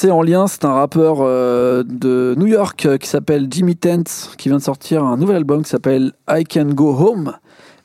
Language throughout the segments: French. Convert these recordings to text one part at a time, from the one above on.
c'est en lien, c'est un rappeur euh, de New York euh, qui s'appelle Jimmy Tense, qui vient de sortir un nouvel album qui s'appelle I Can Go Home.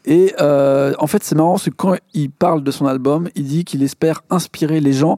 Et euh, en fait, c'est marrant, parce que quand il parle de son album, il dit qu'il espère inspirer les gens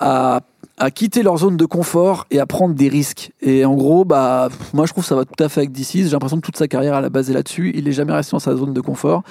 à, à quitter leur zone de confort et à prendre des risques. Et en gros, bah, moi je trouve que ça va tout à fait avec DC. J'ai l'impression que toute sa carrière elle a basé là-dessus. Il n'est jamais resté dans sa zone de confort.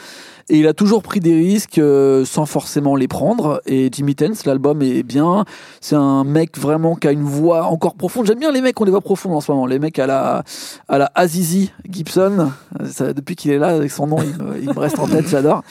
Et il a toujours pris des risques euh, sans forcément les prendre. Et Jimmy Tense, l'album est bien. C'est un mec vraiment qui a une voix encore profonde. J'aime bien les mecs qui ont des voix profondes en ce moment. Les mecs à la, à la Azizi Gibson. Ça, depuis qu'il est là, avec son nom, il me, il me reste en tête, j'adore.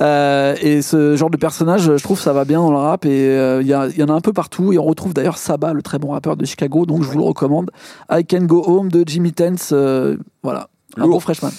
Euh, et ce genre de personnage, je trouve ça va bien dans le rap. Et euh, il y, a- il y en a un peu partout. Et on retrouve d'ailleurs Saba, le très bon rappeur de Chicago. Donc je vous le recommande. I Can Go Home de Jimmy Tense. euh, voilà. Un Lourd. bon freshman.